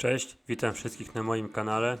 Cześć, witam wszystkich na moim kanale.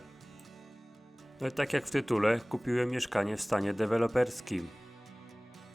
No tak jak w tytule, kupiłem mieszkanie w stanie deweloperskim.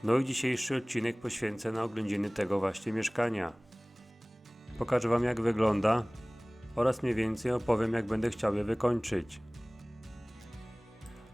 No i dzisiejszy odcinek poświęcę na oględziny tego właśnie mieszkania. Pokażę Wam jak wygląda oraz mniej więcej opowiem jak będę chciał je wykończyć.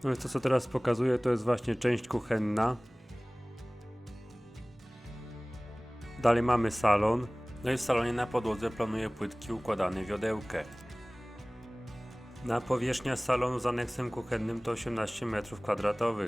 No więc to co teraz pokazuję to jest właśnie część kuchenna. Dalej mamy salon. No i w salonie na podłodze planuję płytki układane wiodełkę. Na powierzchnia salonu z aneksem kuchennym to 18 m2.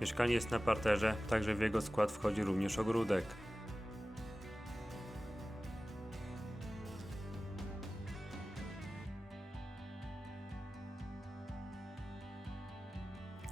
Mieszkanie jest na parterze, także w jego skład wchodzi również ogródek.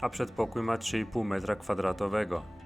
A przedpokój ma 3,5 m2.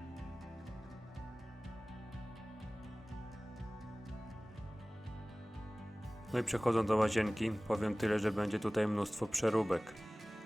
No i przechodząc do łazienki, powiem tyle, że będzie tutaj mnóstwo przeróbek.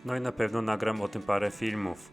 No i na pewno nagram o tym parę filmów.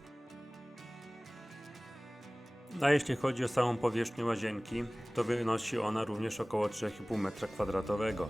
A jeśli chodzi o samą powierzchnię łazienki, to wynosi ona również około 3,5 m2.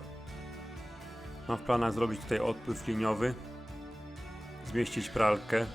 Mam w planach zrobić tutaj odpływ liniowy, zmieścić pralkę,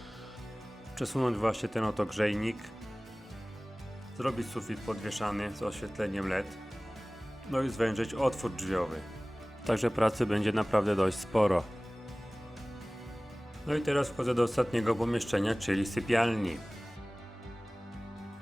przesunąć właśnie ten oto grzejnik, zrobić sufit podwieszany z oświetleniem LED, no i zwężyć otwór drzwiowy. Także pracy będzie naprawdę dość sporo. No i teraz wchodzę do ostatniego pomieszczenia, czyli sypialni.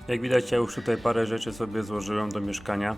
Jak widać, ja już tutaj parę rzeczy sobie złożyłem do mieszkania.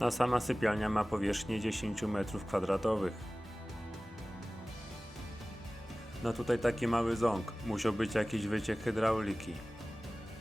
A sama sypialnia ma powierzchnię 10 m2. No tutaj taki mały ząg. Musiał być jakiś wyciek hydrauliki.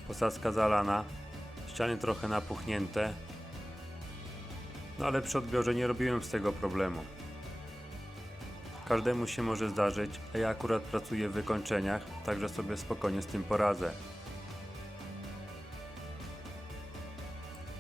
Posadzka zalana, ściany trochę napuchnięte. No ale przy odbiorze nie robiłem z tego problemu. Każdemu się może zdarzyć, a ja akurat pracuję w wykończeniach, także sobie spokojnie z tym poradzę.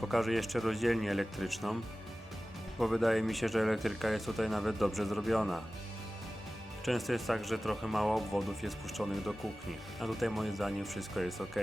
Pokażę jeszcze rozdzielnię elektryczną, bo wydaje mi się, że elektryka jest tutaj nawet dobrze zrobiona. Często jest tak, że trochę mało obwodów jest puszczonych do kuchni, a tutaj moim zdaniem wszystko jest ok.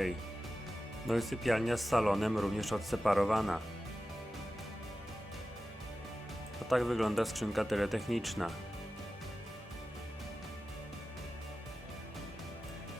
No i sypialnia z salonem również odseparowana. A tak wygląda skrzynka teletechniczna.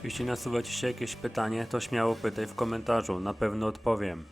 Jeśli nasuwa Ci się jakieś pytanie, to śmiało pytaj w komentarzu, na pewno odpowiem.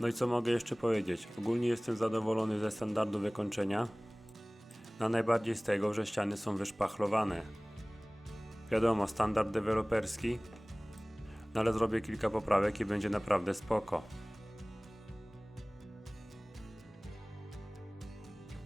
No i co mogę jeszcze powiedzieć? Ogólnie jestem zadowolony ze standardu wykończenia, na najbardziej z tego, że ściany są wyszpachlowane. Wiadomo, standard deweloperski, no ale zrobię kilka poprawek i będzie naprawdę spoko.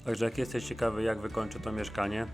Także jak jesteś ciekawy jak wykończę to mieszkanie,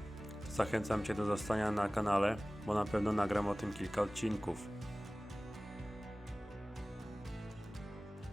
zachęcam Cię do zostania na kanale, bo na pewno nagram o tym kilka odcinków.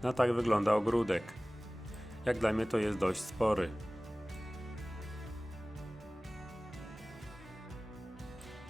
No tak wygląda ogródek. Jak dla mnie to jest dość spory.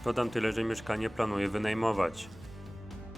Dodam tyle, że mieszkanie planuję wynajmować.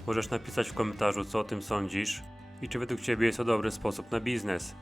Możesz napisać w komentarzu, co o tym sądzisz i czy według Ciebie jest to dobry sposób na biznes.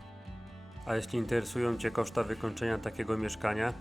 A jeśli interesują Cię koszta wykończenia takiego mieszkania,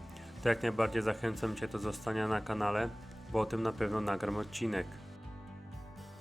to jak najbardziej zachęcam Cię do zostania na kanale, bo o tym na pewno nagram odcinek.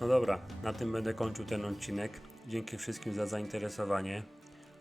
No dobra, na tym będę kończył ten odcinek. Dzięki wszystkim za zainteresowanie.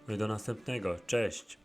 No i do następnego. Cześć!